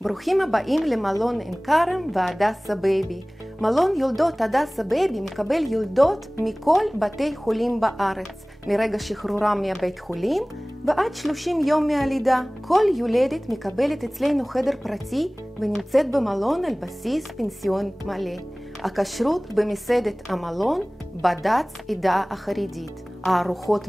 ברוכים הבאים למלון עין כרם והדסה בייבי. מלון יולדות הדסה בייבי מקבל יולדות מכל בתי חולים בארץ, מרגע שחרורם מהבית חולים ועד 30 יום מהלידה. כל יולדת מקבלת אצלנו חדר פרטי ונמצאת במלון על בסיס פנסיון מלא. הכשרות במסעדת המלון בד"ץ עדה החרדית. הארוחות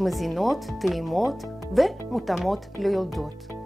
מזינות, טעימות ומותאמות ליולדות.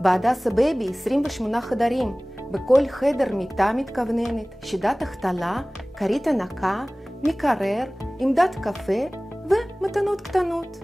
בהדסה בייבי 28 חדרים, בכל חדר מיטה מתכווננת, שידת החתלה, כרית הנקה, מקרר, עמדת קפה ומתנות קטנות.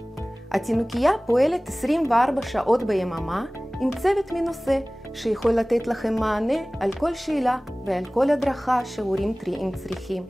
התינוקייה פועלת 24 שעות ביממה עם צוות מנוסה שיכול לתת לכם מענה על כל שאלה ועל כל הדרכה שהורים טריים צריכים.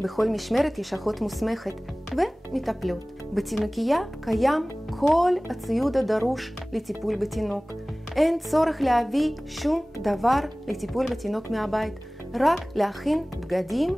בכל משמרת יש אחות מוסמכת ומטפלות. בתינוקייה קיים כל הציוד הדרוש לטיפול בתינוק. אין צורך להביא שום דבר לטיפול בתינוק מהבית, רק להכין בגדים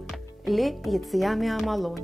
ליציאה מהמלון.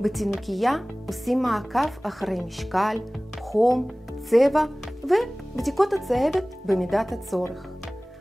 בתינוקייה עושים מעקב אחרי משקל, חום, צבע ובדיקות הצהבת במידת הצורך.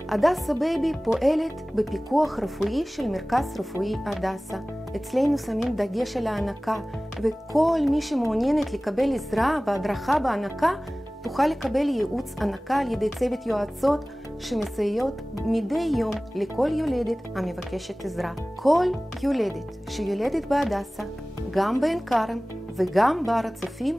הדסה בייבי פועלת בפיקוח רפואי של מרכז רפואי הדסה. אצלנו שמים דגש על ההנקה, וכל מי שמעוניינת לקבל עזרה והדרכה בהנקה תוכל לקבל ייעוץ הנקה על ידי צוות יועצות שמסייעות מדי יום לכל יולדת המבקשת עזרה. כל יולדת שיולדת בהדסה, גם בעין כרם וגם בהר הצופים,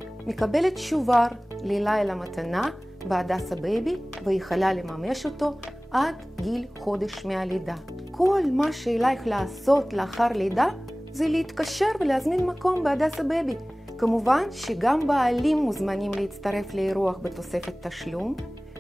מקבלת שובר ללילה מתנה בהדסה בייבי ויכולה לממש אותו עד גיל חודש מהלידה. כל מה שעלייך לעשות לאחר לידה זה להתקשר ולהזמין מקום בהדסה בייבי. כמובן שגם בעלים מוזמנים להצטרף לאירוח בתוספת תשלום.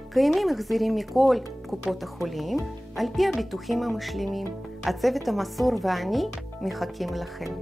קיימים החזרים מכל קופות החולים על פי הביטוחים המשלימים. הצוות המסור ואני מחכים לכם.